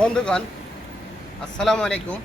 বন্ধুগণ, আসসালামু আলাইকুম।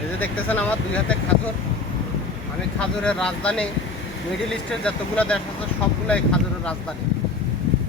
এই যে দেখতেছেন আমার দুই হাতে খাজুর। আমি খাজুরের রাজধানী মিডিল ইস্টের যতগুলো দেশ আছে, সবগুলাই খাজুরের রাজধানী।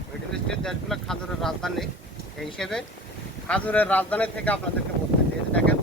মিডিল ইস্টের দেশগুলো খাজুরের রাজধানী। এই হিসেবে খাজুরের রাজধানী থেকে আপনাদেরকে বলতে যে দেখেন,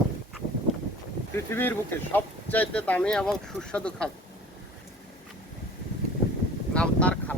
পৃথিবীর বুকে সবচাইতে দামি এবং সুস্বাদু খাজুর। নাম তার খালাস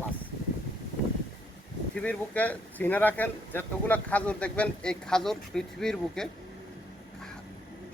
পৃথিবীর বুকে চিনে রাখেন, যতগুলো খাজুর দেখবেন, এই খাজুর পৃথিবীর বুকে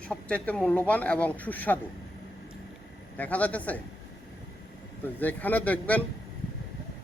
সবচাইতে মূল্যবান এবং সুস্বাদু। দেখা যাইতেছে, তো যেখানে দেখবেন,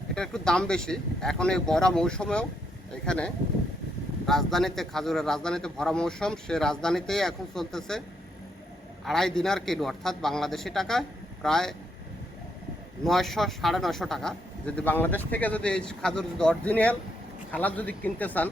এটা একটু দাম বেশি, এখন এই বড়া মৌসুমেও এখানে রাজধানীতে, খাজুরের রাজধানীতে ভরা মৌসুম, সে রাজধানীতেই এখন চলতেছে আড়াই দিনার কিলো অর্থাৎ বাংলাদেশি টাকায় প্রায় নয়শো, সাড়ে নয়শো টাকা। যদি বাংলাদেশ থেকে যদি এই খাজুর যদি অরিজিনাল খালার যদি কিনতে চান,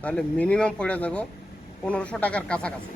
তাহলে মিনিমাম পড়ে যাব পনেরোশো টাকার কাছাকাছি।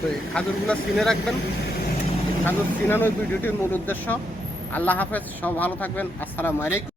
তো এই খাজুরগুলো চিনে রাখবেন। খাজুর চিনানোর ভিডিওটির মূল উদ্দেশ্য। আল্লাহ হাফেজ, সব ভালো থাকবেন। আসসালামু আলাইকুম।